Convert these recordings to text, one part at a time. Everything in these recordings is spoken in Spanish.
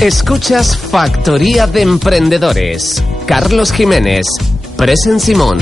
Escuchas Factoría de Emprendedores. Carlos Jiménez, Presen Simón.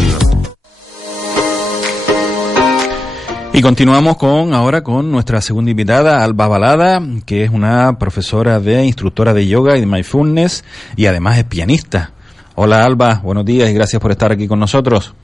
Y continuamos con ahora con nuestra segunda invitada, Alba Balada, que es una profesora de instructora de yoga y de mindfulness y además es pianista. Hola Alba, buenos días y gracias por estar aquí con nosotros.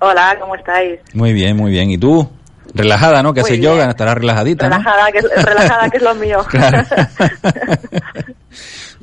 Hola, ¿cómo estáis? Muy bien, muy bien. ¿Y tú? Relajada, ¿no? Que hace yoga, estará relajadita. Relajada, que, relajada que es lo mío. Claro.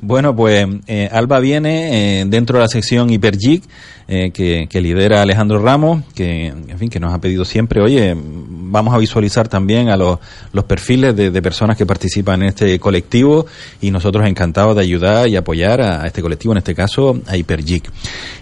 Bueno, pues eh, Alba viene eh, dentro de la sección Hypergeek eh, que, que, lidera Alejandro Ramos, que en fin que nos ha pedido siempre, oye, vamos a visualizar también a los, los perfiles de, de, personas que participan en este colectivo y nosotros encantados de ayudar y apoyar a, este colectivo, en este caso a Hypergeek.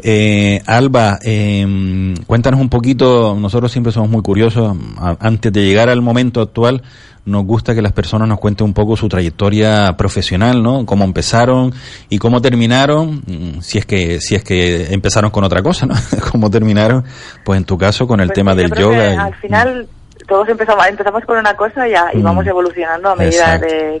Eh, Alba, em, cuéntanos un poquito, nosotros siempre somos muy curiosos, antes de llegar al momento actual, nos gusta que las personas nos cuenten un poco su trayectoria profesional, ¿no? Cómo empezaron y cómo terminaron, mm, si es que si es que empezaron con otra cosa, ¿no? cómo terminaron, pues en tu caso con el pues tema del yoga. al final todos empezamos empezamos con una cosa y, y vamos mm. evolucionando a medida de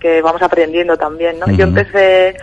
que vamos aprendiendo también, ¿no? Yo empecé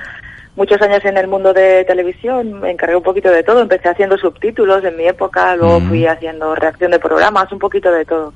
muchos años en el mundo de televisión, me encargué un poquito de todo, empecé haciendo subtítulos en mi época, luego fui haciendo reacción de programas, un poquito de todo.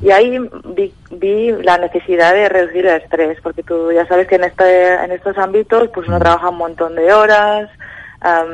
Y ahí vi, vi, la necesidad de reducir el estrés, porque tú ya sabes que en, este, en estos ámbitos pues uno mm. trabaja un montón de horas.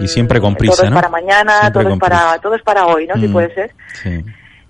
y siempre con prisa, todo es para mañana, todo es para, todo es para hoy, ¿no? Si mm. puede ser. Sí.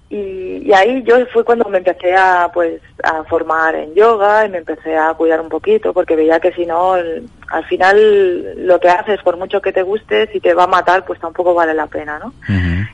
Y, y, ahí yo fue cuando me empecé a pues a formar en yoga y me empecé a cuidar un poquito porque veía que si no al final lo que haces por mucho que te guste si te va a matar pues tampoco vale la pena no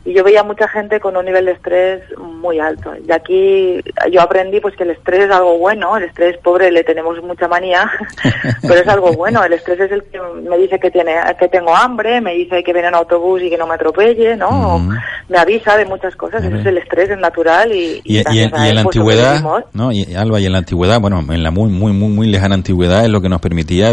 y yo veía mucha gente con un nivel de estrés muy alto. Y aquí yo aprendí pues que el estrés es algo bueno el estrés pobre le tenemos mucha manía pero es algo bueno. El estrés es el que me dice que tiene que tengo hambre me dice que viene en autobús y que no me atropelle no me avisa de muchas cosas. Eso es el estrés es natural y y, y, en la pues, antigüedad no y Alba y en la antigüedad bueno en la muy muy muy muy lejana antigüedad es lo que nos permitía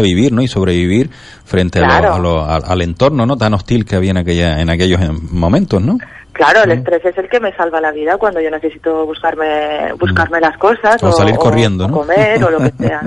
vivir no y sobrevivir frente al entorno no tan hostil que había en aquella en aquellos momentos no Claro, el estrés es el que me salva la vida cuando yo necesito buscarme buscarme las cosas o, salir corriendo, o comer o lo que sea.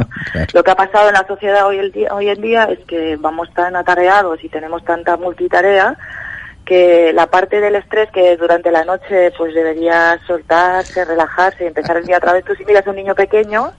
Lo que ha pasado en la sociedad hoy, el día, hoy en día es que vamos tan atareados y tenemos tanta multitarea que la parte del estrés que durante la noche pues debería soltarse, relajarse y empezar el día otra vez. Tú si miras a un niño pequeño,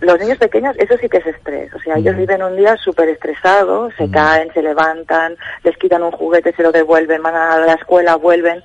los niños pequeños, eso sí que es estrés. O sea, ellos viven un día súper estresados, se caen, se levantan, les quitan un juguete, se lo devuelven, van a la escuela, vuelven.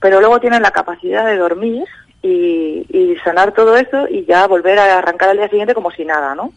Pero luego tienen la capacidad de dormir y, y sanar todo eso y ya volver a arrancar al día siguiente como si nada, ¿no?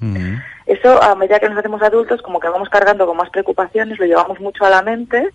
Eso, a medida que nos hacemos adultos, como que vamos cargando con más preocupaciones, lo llevamos mucho a la mente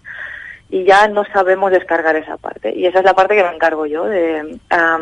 y ya no sabemos descargar esa parte. Y esa es la parte que me encargo yo, de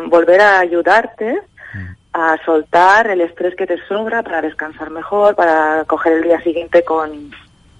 volver a ayudarte a soltar el estrés que te sobra para descansar mejor, para coger el día siguiente con,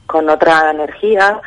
con otra energía,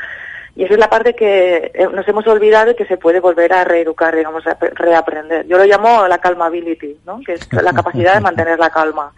y esa es la parte que eh, nos hemos olvidado y que se puede volver a reeducar, digamos, a reaprender. Yo lo llamo la calmability, ¿no? Que es la capacidad de mantener la calma.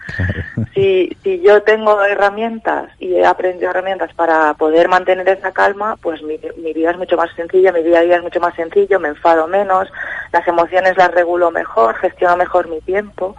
Si, si yo tengo herramientas y he aprendido herramientas para poder mantener esa calma, pues mi, mi vida es mucho más sencilla, mi día a día es mucho más sencillo, me enfado menos, las emociones las regulo mejor, gestiono mejor mi tiempo.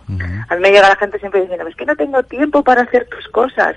A mí me llega la gente siempre diciendo, es que no tengo tiempo para hacer tus cosas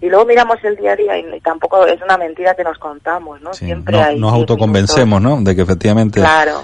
y luego miramos el día a día y tampoco es una mentira que nos contamos, ¿no? Siempre hay nos autoconvencemos, ¿no? De que efectivamente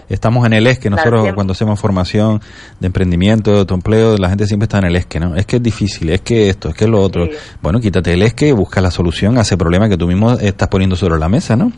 estamos en el es que nosotros cuando hacemos formación de emprendimiento, de autoempleo, la gente siempre está en el es que, ¿no? Es que es difícil, es que esto, es que lo otro. Bueno, quítate el es que, busca la solución a ese problema que tú mismo estás poniendo sobre la mesa, ¿no?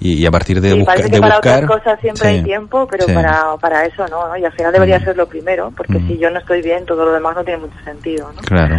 Y, a partir de, buscar de para buscar... otras cosas siempre hay tiempo, pero para, para eso no, ¿no? Y al final debería ser lo primero, porque si yo no estoy bien, todo lo demás no tiene mucho sentido, ¿no? Claro.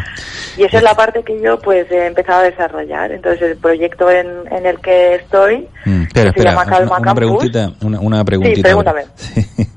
Y esa es la parte que yo, pues, he empezado a desarrollar. Entonces, el proyecto en, en el que estoy mm, espera, se llama Calma una, preguntita, una, una preguntita. Sí, pregúntame.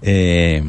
Eh,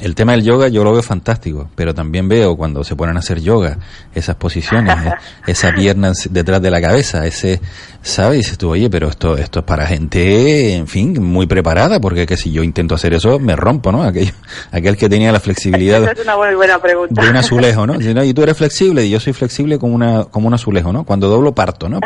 el tema del yoga yo lo veo fantástico, pero también veo cuando se ponen a hacer yoga, esas posiciones, eh, esa pierna detrás de la cabeza, ese, ¿sabes? Y dices tú, oye, pero esto, esto es para gente, en fin, muy preparada, porque que si yo intento hacer eso, me rompo, ¿no? Aquel, aquel que tenía la flexibilidad es una buena pregunta. de un azulejo, ¿no? Y tú eres flexible y yo soy flexible como una, como un azulejo, ¿no? Cuando doblo parto, ¿no?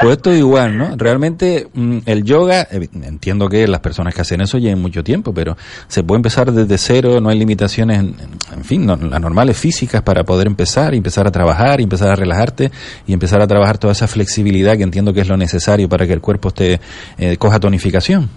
pues esto es igual, ¿no? Realmente mm, el yoga, eh, entiendo que las personas que hacen eso lleven mucho tiempo, pero se puede empezar desde cero, no hay limitaciones, en, fin, las normales físicas para poder empezar, y empezar a trabajar, y empezar a relajarte y empezar a trabajar toda esa flexibilidad que entiendo que es lo necesario para que el cuerpo esté eh, coja tonificación.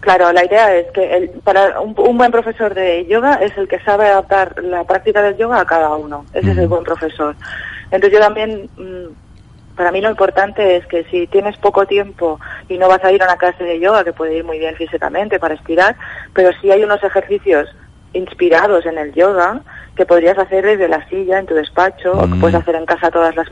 Claro, la idea es que el, para un, buen profesor de yoga es el que sabe adaptar la práctica del yoga a cada uno. Ese es el buen profesor. Entonces yo también, mm, para mí lo importante es que si tienes poco tiempo y no vas a ir a una clase de yoga, que puede ir muy bien físicamente para estirar, pero si hay unos ejercicios inspirados en el yoga, que podrías hacer desde la silla en tu despacho o que puedes mm. hacer en casa todas las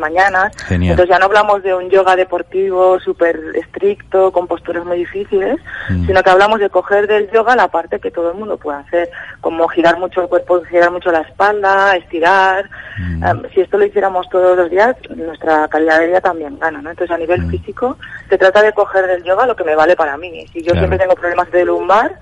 mañanas. Entonces ya no hablamos de un yoga deportivo súper estricto, con posturas muy difíciles, mm. sino que hablamos de coger del yoga la parte que todo el mundo puede hacer, como girar mucho el cuerpo, girar mucho la espalda, estirar. Mm. Em, si esto lo hiciéramos todos los días, nuestra calidad de vida también gana, ¿no? Entonces a nivel físico se trata de coger del yoga lo que me vale para mí. Si yo siempre tengo problemas de lumbar,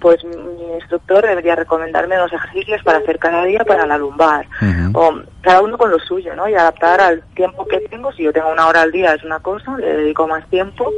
pues mi instructor debería recomendarme unos ejercicios para hacer cada día para la lumbar. O cada uno con lo suyo, ¿no? Y adaptar al tiempo que tengo. Si yo tengo una hora al día es una cosa, le dedico más tiempo.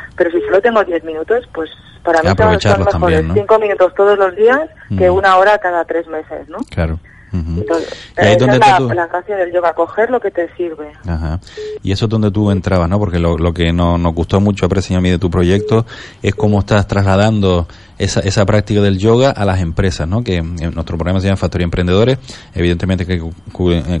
Pero si solo tengo 10 minutos, pues para mí son mejores 5 minutos todos los días que una hora cada tres meses, ¿no? Claro. Entonces, esa es la, la, gracia del yoga, coger lo que te sirve. Ajá. Y eso es donde tú entrabas, ¿no? Porque lo, lo que no, nos gustó mucho, aprecio a mí, de tu proyecto es cómo estás trasladando esa, esa práctica del yoga a las empresas, ¿no? Que en nuestro programa se llama Factoría Emprendedores. Evidentemente hay que eh,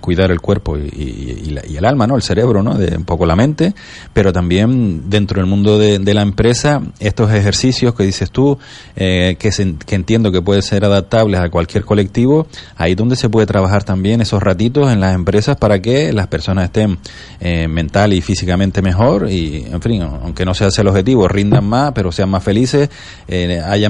cuidar el cuerpo y, y, el alma, ¿no? El cerebro, ¿no? De un poco la mente, pero también dentro del mundo de, la empresa, estos ejercicios que dices tú, eh, que, que entiendo que pueden ser adaptables a cualquier colectivo, ahí donde se puede trabajar también esos ratitos en las empresas para que las personas estén eh, mental y físicamente mejor y, en fin, aunque no sea ese el objetivo, rindan más, pero sean más felices, eh, haya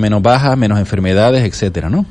menos bajas, menos enfermedades, etcétera, ¿no?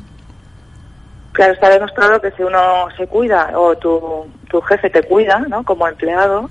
Claro, está demostrado que si uno se cuida o tu, tu jefe te cuida, ¿no? Como empleado,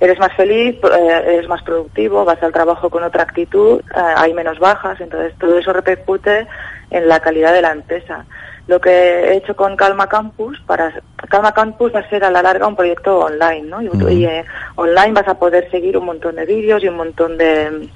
eres más feliz, eh, eres más productivo, vas al trabajo con otra actitud, eh, hay menos bajas, entonces todo eso repercute en la calidad de la empresa. Lo que he hecho con Calma Campus, para Calma Campus va a ser a la larga un proyecto online, ¿no? Y, eh, online vas a poder seguir un montón de vídeos y un montón de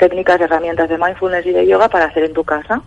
técnicas, herramientas de mindfulness y de yoga para hacer en tu casa.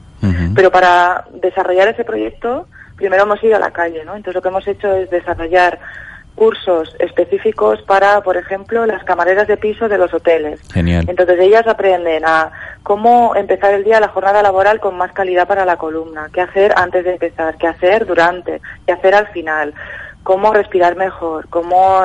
Pero para desarrollar ese proyecto, primero hemos ido a la calle, ¿no? Entonces lo que hemos hecho es desarrollar cursos específicos para, por ejemplo, las camareras de piso de los hoteles. Genial. Entonces ellas aprenden a cómo empezar el día, la jornada laboral con más calidad para la columna, qué hacer antes de empezar, qué hacer durante, qué hacer al final, cómo respirar mejor, cómo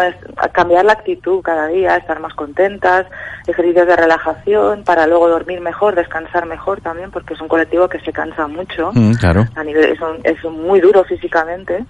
cambiar la actitud cada día, estar más contentas, ejercicios de relajación para luego dormir mejor, descansar mejor también, porque es un colectivo que se cansa mucho. Mm, claro. A nivel, es, es muy duro físicamente.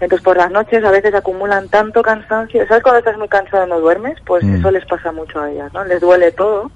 Entonces por las noches a veces acumulan tanto cansancio. ¿Sabes cuando estás muy cansado y no duermes? Pues mm. eso les pasa mucho a ellas, ¿no? Les duele todo.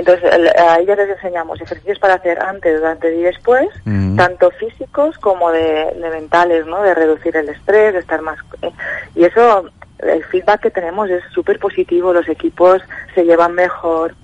Entonces a ellas les enseñamos ejercicios para hacer antes, durante y después, mm. tanto físicos como de, mentales, ¿no? De reducir el estrés, de estar más... Eh, y eso, el feedback que tenemos es súper positivo, los equipos se llevan mejor,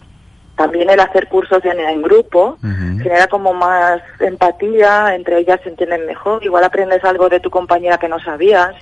también el hacer cursos en, en grupo genera como más empatía, entre ellas se entienden mejor, igual aprendes algo de tu compañera que no sabías.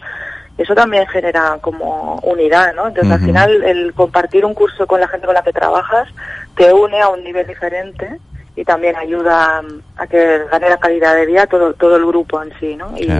Eso también genera como unidad, ¿no? Entonces, al final, el compartir un curso con la gente con la que trabajas te une a un nivel diferente y también ayuda a que gane la calidad de vida todo, todo el grupo en sí, ¿no? Y,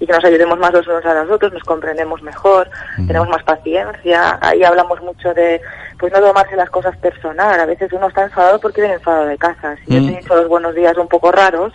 y que nos ayudemos más los unos a los otros, nos comprendemos mejor, tenemos más paciencia. Ahí hablamos mucho de, pues no tomarse las cosas personal. A veces uno está enfadado porque viene enfadado de casa. Si yo te he dicho los buenos días un poco raros,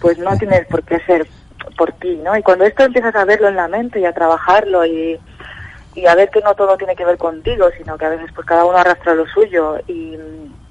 pues no tiene por qué ser por ti, ¿no? Y cuando esto empiezas a verlo en la mente y a trabajarlo y, y a ver que no todo tiene que ver contigo, sino que a veces pues cada uno arrastra lo suyo y,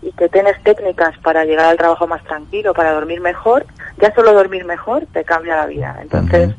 y que tienes técnicas para llegar al trabajo más tranquilo, para dormir mejor, ya solo dormir mejor te cambia la vida. Entonces,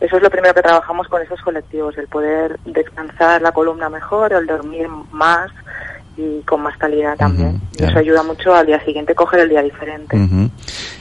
eso es lo primero que trabajamos con esos colectivos, el poder descansar la columna mejor, el dormir más, y con más calidad también. y eso ayuda mucho al día siguiente coger el día diferente.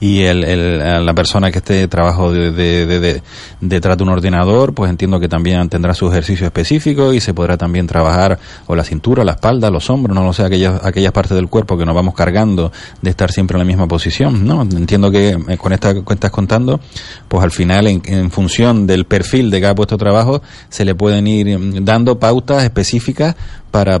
Y el, el, la persona que esté trabajo de, de, de, detrás de un ordenador, pues entiendo que también tendrá su ejercicio específico y se podrá también trabajar o la cintura, la espalda, los hombros, no lo sé, aquellas, aquellas partes del cuerpo que nos vamos cargando de estar siempre en la misma posición, ¿no? Entiendo que eh, con esta que estás contando, pues al final en, en función del perfil de cada puesto de trabajo se le pueden ir mm, dando pautas específicas para,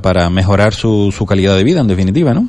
para mejorar su, su calidad de vida, en definitiva, ¿no?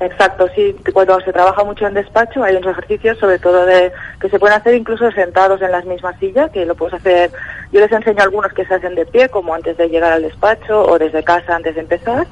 Exacto, sí. Cuando se trabaja mucho en despacho hay unos ejercicios, sobre todo de que se pueden hacer incluso sentados en las mismas sillas, que lo puedes hacer. Yo les enseño algunos que se hacen de pie, como antes de llegar al despacho o desde casa antes de empezar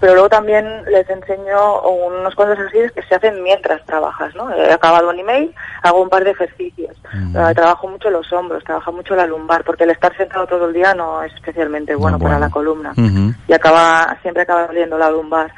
pero luego también les enseño unos cuantos ejercicios que se hacen mientras trabajas, ¿no? He acabado un email, hago un par de ejercicios, eh, trabajo mucho los hombros, trabajo mucho la lumbar, porque el estar sentado todo el día no es especialmente bueno, para la columna. Y acaba siempre acaba doliendo la lumbar.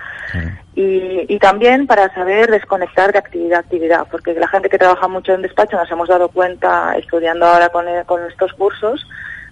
Y, y también para saber desconectar de actividad a actividad, porque la gente que trabaja mucho en despacho nos hemos dado cuenta estudiando ahora con, con estos cursos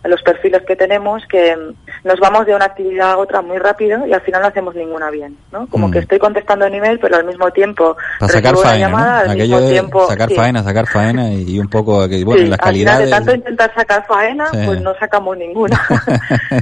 los perfiles que tenemos que nos vamos de una actividad a otra muy rápido y al final no hacemos ninguna bien, ¿no? Como que mm. estoy contestando en email, pero al mismo tiempo Para sacar faena, al mismo tiempo, sacar faena, sacar faena y, un poco que bueno, las calidades de tanto intentar sacar faena, pues no sacamos ninguna.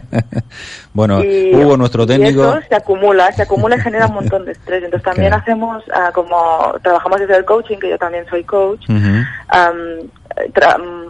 bueno, hubo nuestro técnico y eso se acumula, se acumula y genera un montón de estrés. Entonces también hacemos ah, como trabajamos desde el coaching, que yo también soy coach.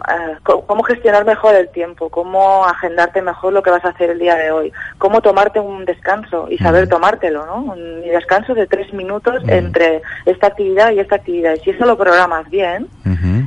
Eh, cómo gestionar mejor el tiempo, cómo agendarte mejor lo que vas a hacer el día de hoy, cómo tomarte un descanso y saber tomártelo, ¿no? Un descanso de tres minutos entre esta actividad y esta actividad. Y si eso lo programas bien,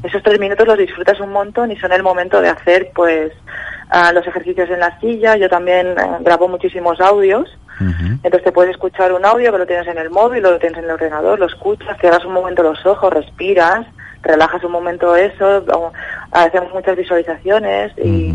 esos tres minutos los disfrutas un montón y son el momento de hacer, pues, los ejercicios en la silla. Yo también eh, grabo muchísimos audios. Entonces te puedes escuchar un audio que lo tienes en el móvil, o lo tienes en el ordenador, lo escuchas, cierras un momento los ojos, respiras, relajas un momento eso, hacemos muchas visualizaciones y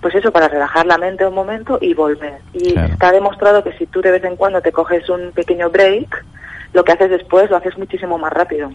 pues eso, para relajar la mente un momento y volver. Y está demostrado que si tú de vez en cuando te coges un pequeño break, lo que haces después lo haces muchísimo más rápido.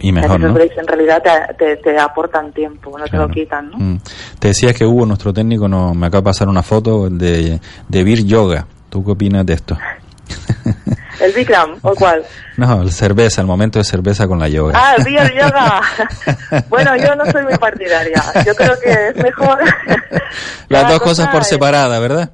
y mejor, ¿no? breaks en realidad te, te, aportan tiempo, no te lo quitan, ¿no? Mm. Te decía que Hugo, nuestro técnico, no, me acaba de pasar una foto de, de Vir Yoga. ¿Tú qué opinas de esto? ¿El Bikram o cuál? No, el cerveza, el momento de cerveza con la yoga. Ah, el beer yoga. bueno, yo no soy muy partidaria. Yo creo que es mejor... Las dos cosas por separada, ¿verdad?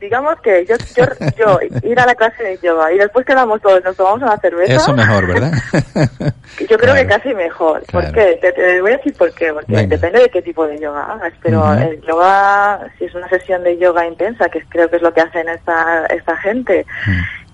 Digamos que yo, yo, yo ir a la clase de yoga y después quedamos todos, nos tomamos una cerveza. Eso mejor, ¿verdad? yo creo que casi mejor. ¿Por qué? Te, voy a decir por qué. Porque depende de qué tipo de yoga hagas. Pero el yoga, si es una sesión de yoga intensa, que creo que es lo que hacen esta, esta gente,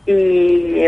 y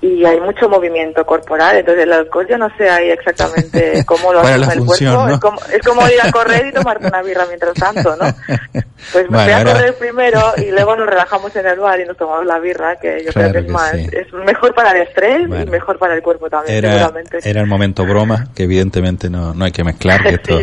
y hay mucho movimiento corporal, entonces el alcohol yo no sé ahí exactamente cómo lo hace el cuerpo, es, como, es, como, ir a correr y tomarte una birra mientras tanto, ¿no? Pues me voy a correr primero y luego nos relajamos en el bar y nos tomamos la birra, que yo creo que es más, es mejor para el estrés y mejor para el cuerpo también, era, seguramente. Era el momento broma, que evidentemente no, no hay que mezclar, que esto,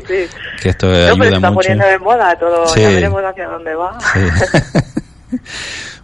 Que esto ayuda pero está poniendo de moda todo, ya veremos hacia dónde va.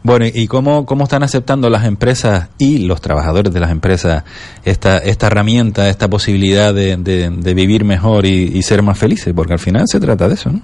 Bueno, ¿y cómo, cómo están aceptando las empresas y los trabajadores de las empresas esta, esta herramienta, esta posibilidad de, de, vivir mejor y, ser más felices? Porque al final se trata de eso, ¿no?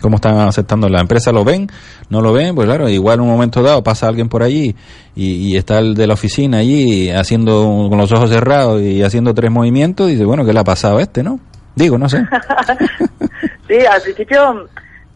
¿Cómo están aceptando? ¿La empresa lo ven? ¿No lo ven? Pues claro, igual en un momento dado pasa alguien por allí y, está el de la oficina allí haciendo con los ojos cerrados y haciendo tres movimientos y dice, bueno, ¿qué le ha pasado a este, no? Digo, no sé. sí, al principio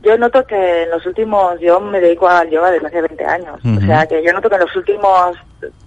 yo noto que en los últimos, yo me dedico al yoga desde hace 20 años, o sea que yo noto que en los últimos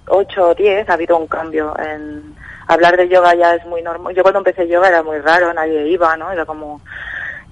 8 o 10 ha habido un cambio en hablar de yoga ya es muy normal. Yo cuando empecé yoga era muy raro, nadie iba, ¿no? Era como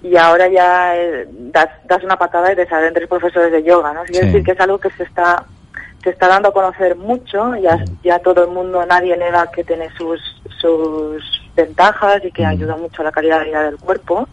y ahora ya eh, das, das, una patada y te salen tres profesores de yoga, ¿no? Quiere decir que es algo que se está se está dando a conocer mucho, ya, ya todo el mundo, nadie nega que tiene sus, sus ventajas y que ayuda mucho a la calidad de vida del cuerpo.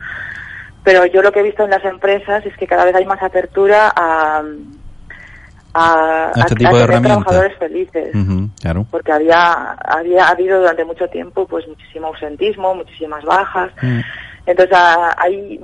Pero yo lo que he visto en las empresas es que cada vez hay más apertura a, a, este tipo de tener trabajadores felices. claro. Porque había, había habido durante mucho tiempo pues muchísimo ausentismo, muchísimas bajas. Mm. Entonces hay,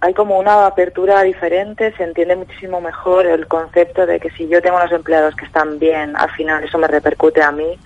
hay como una apertura diferente, se entiende muchísimo mejor el concepto de que si yo tengo unos empleados que están bien, al final eso me repercute a mí.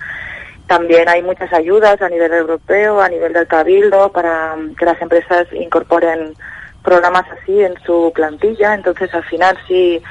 También hay muchas ayudas a nivel europeo, a nivel del cabildo, para que las empresas incorporen programas así en su plantilla, entonces al final si,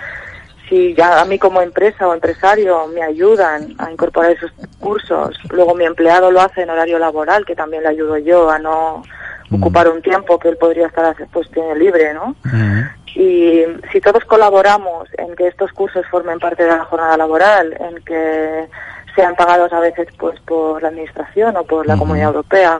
si ya a mí como empresa o empresario me ayudan a incorporar esos cursos, luego mi empleado lo hace en horario laboral, que también le ayudo yo a no mm. ocupar un tiempo que él podría estar pues tiene libre, ¿no? Mm. Y si todos colaboramos en que estos cursos formen parte de la jornada laboral, en que sean pagados a veces pues por la administración o por la comunidad europea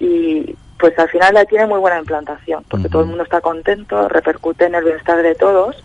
y pues al final la tiene muy buena implantación, porque todo el mundo está contento, repercute en el bienestar de todos.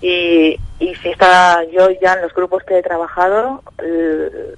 Y, y si está yo ya en los grupos que he trabajado,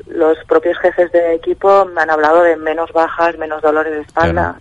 los propios jefes de equipo me han hablado de menos bajas, menos dolores de espalda.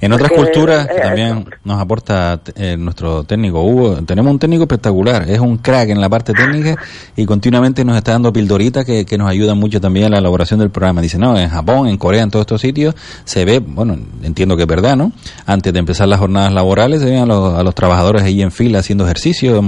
En otras culturas eh, también nos aporta eh, nuestro técnico Hugo. Tenemos un técnico espectacular, es un crack en la parte técnica y continuamente nos está dando pildoritas que, nos ayudan mucho también en la elaboración del programa. Dice, no, en Japón, en Corea, en todos estos sitios se ve, bueno, entiendo que es verdad, ¿no? Antes de empezar las jornadas laborales se ven a los, a los trabajadores ahí en fila haciendo ejercicio,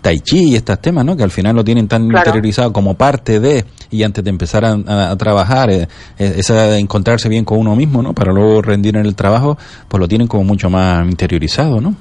tai chi y estos temas, ¿no? Que al final lo tienen tan interiorizado como parte de, y antes de empezar a, trabajar, eh, esa de encontrarse bien con uno mismo, ¿no? Para luego rendir en el trabajo, pues lo tienen como mucho más interiorizado, ¿no?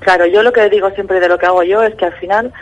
Claro, yo lo que digo siempre de lo que hago yo es que al final,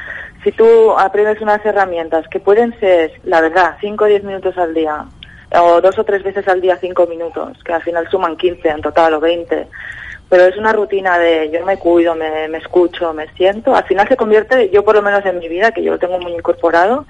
si tú aprendes unas herramientas que pueden ser, la verdad, 5 o 10 minutos al día, o dos o tres veces al día 5 minutos, que al final suman 15 en total o 20, pero es una rutina de yo me cuido, me, me escucho, me siento, al final se convierte, yo por lo menos en mi vida, que yo lo tengo muy incorporado,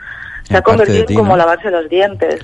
se ha convertido en como lavarse los dientes.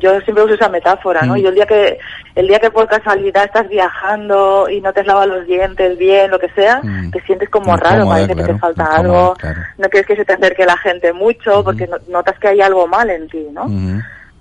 yo siempre uso esa metáfora, ¿no? Mm. Y el día que el día que por casualidad estás viajando y no te has lavado los dientes bien, lo que sea, mm. te sientes como raro, parece que te falta algo, no quieres que se te acerque la gente mucho porque notas que hay algo mal en ti, ¿no?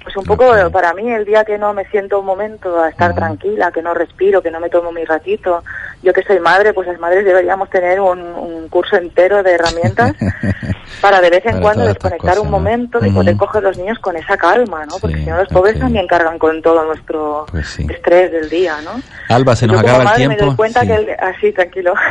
Pues un poco para mí el día que no me siento un momento a estar tranquila, que no respiro, que no me tomo mi ratito, yo que soy madre, pues las madres deberíamos tener un, curso entero de herramientas para de vez en cuando desconectar un momento y poder coger los niños con esa calma, ¿no? Porque si no los pobres también cargan con todo nuestro pues estrés del día, ¿no? Alba, se nos acaba el tiempo. me doy cuenta que así, tranquilo.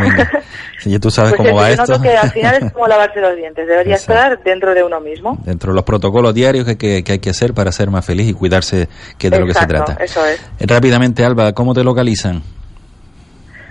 Sí, tú sabes pues cómo va esto. que al final es como lavarse los dientes, debería estar dentro de uno mismo. Dentro de los protocolos diarios que, que, hay que hacer para ser más feliz y cuidarse, que es de lo que se trata. Eso es. Rápidamente, Alba, ¿cómo te localizan?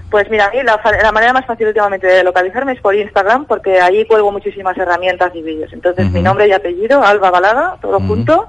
Pues mira, a mí la, manera más fácil últimamente de localizarme es por Instagram, porque ahí cuelgo muchísimas herramientas y vídeos. Entonces, mi nombre y apellido, Alba Balada, todo junto,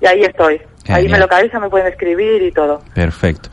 y ahí estoy. Ahí me localizan, me pueden escribir y todo. Perfecto.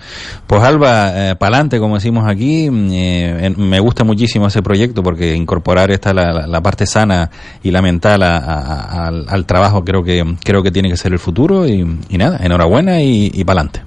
Pues Alba, eh, pa'lante, como decimos aquí, eh, me gusta muchísimo ese proyecto porque incorporar esta la, parte sana y la mental al, trabajo creo que creo que tiene que ser el futuro y, nada, enhorabuena y, y pa'lante.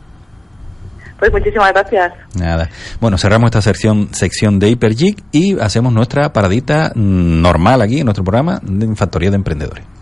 Pues muchísimas gracias. Nada. Bueno, cerramos esta sección, sección de Hypergeek y hacemos nuestra paradita normal aquí en nuestro programa de Factoría de Emprendedores.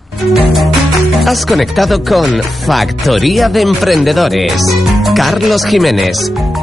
Has conectado con Factoría de Emprendedores. Carlos Jiménez.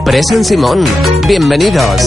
Presen Simón. Bienvenidos.